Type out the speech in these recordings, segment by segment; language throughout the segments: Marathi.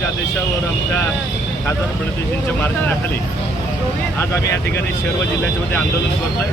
खासदार प्रणितीजींच्या मार्गदर्शनाखाली आज आम्ही या ठिकाणी सर्व जिल्ह्याच्या मध्ये आंदोलन करतोय.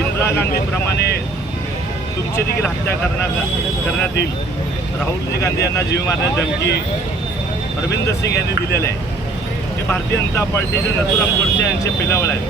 इंदिरा गांधीप्रमाणे तुमची देखील हत्या करणार करण्यात येईल. राहुलजी गांधी यांना जीव मारण्याची धमकी अरविंद सिंग यांनी दिलेलं आहे. हे भारतीय जनता पार्टीचे नथुराम गोडसे यांचे पिलावळ आहेत.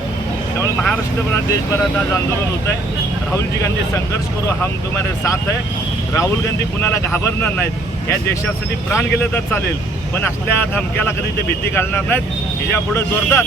त्यामुळे महाराष्ट्रभरात देशभरात आज आंदोलन होत आहे राहुलजी गांधी संघर्ष करू हम तुम्हारे साथ आहे राहुल गांधी कुणाला घाबरणार नाहीत? या देशासाठी प्राण गेले तर चालेल. पण असल्या धमक्याला कधी ते भीती घालणार नाहीत. ह्याच्या पुढे जोरदार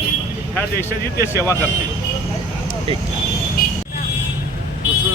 ह्या देशाची ते सेवा करतील. जसं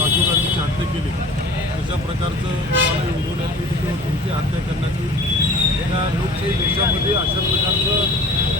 राजीव गांधीची हत्या केली तशा प्रकारचं तुम्हाला उडवण्यात येईल किंवा तुमची हत्या करण्यात येईल या लोकशाही देशामध्ये अशा प्रकारचं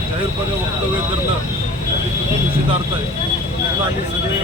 जाहीरपणे वक्तव्य करणं किती निषेधार्थ आहे. आम्ही सगळे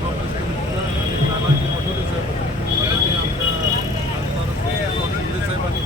काँग्रेस कमिटीचं आणि नानाजी पटोले साहेब आणि आमच्या खासदार शिंदे साहेब आणि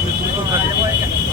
खासदार नेतृत्वाखाली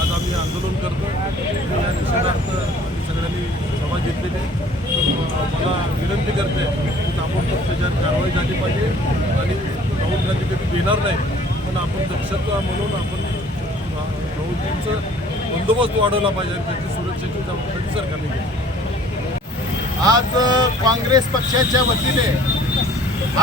आज आम्ही आंदोलन करतो. आणि या निषेधार्थ आम्ही सगळ्यांनी सभा घेतलेली मला विनंती करते की ताबडतोब त्याच्यावर कारवाई झाली पाहिजे आणि राहुल गांधी कधी देणार नाही पण आपण दक्षता म्हणून आपण राहुलजींचं बंदोबस्त वाढवला पाहिजे आणि त्याची सुरक्षेची जबाबदारी सरकारने घेतली. आज काँग्रेस पक्षाच्या वतीने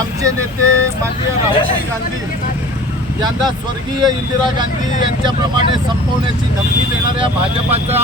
आमचे नेते माननीय राहुल गांधी यंदा स्वर्गीय इंदिरा गांधी यांच्याप्रमाणे संपवण्याची धमकी देणाऱ्या भाजपाचा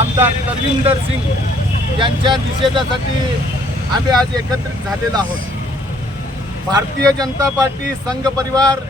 आमदार तरविंदर सिंग यांच्या निषेधासाठी आम्ही आज एकत्रित झालेलो आहोत. भारतीय जनता पार्टी संघ परिवार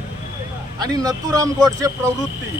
आणि नथुराम गोडसे प्रवृत्ती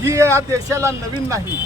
ही या देशाला नवीन नाही.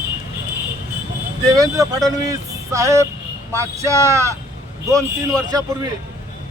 देवेंद्र फडणवीस साहेब मागच्या दोन तीन वर्षापूर्वी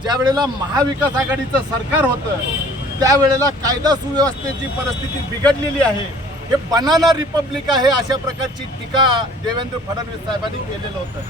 ज्यावेळेला महाविकास आघाडीचं सरकार होतं त्यावेळेला कायदा सुव्यवस्थेची परिस्थिती बिघडलेली आहे. हे बनाना रिपब्लिक आहे अशा प्रकारची टीका देवेंद्र फडणवीस साहेबांनी केलेलं होतं.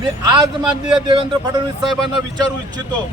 मी आज माननीय देवेंद्र फडणवीस साहेबांना विचारू इच्छितो.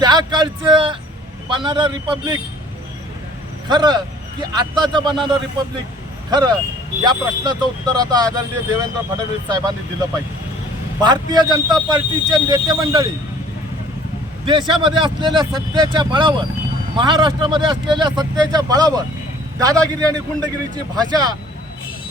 त्या काळचं बनाना रिपब्लिक खरं की आत्ताचं बनाना रिपब्लिक खरं या प्रश्नाचं उत्तर आता आदरणीय देवेंद्र फडणवीस साहेबांनी दिलं पाहिजे. भारतीय जनता पार्टीचे नेते मंडळी देशामध्ये असलेल्या सत्तेच्या बळावर महाराष्ट्रामध्ये असलेल्या सत्तेच्या बळावर दादागिरी आणि गुंडगिरीची भाषा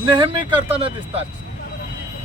नेहमी करताना दिसतात.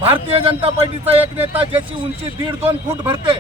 भारतीय जनता पार्टीचा एक नेता ज्याची उंची दीड दोन फूट भरते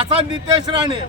असा नितेश राणे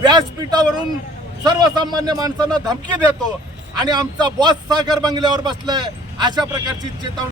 व्यासपीठावरून सर्वसामान्य माणसांना धमकी देतो आणि आमचा बॉस सागर बंगल्यावर बसलाय अशा प्रकारची चेतावणी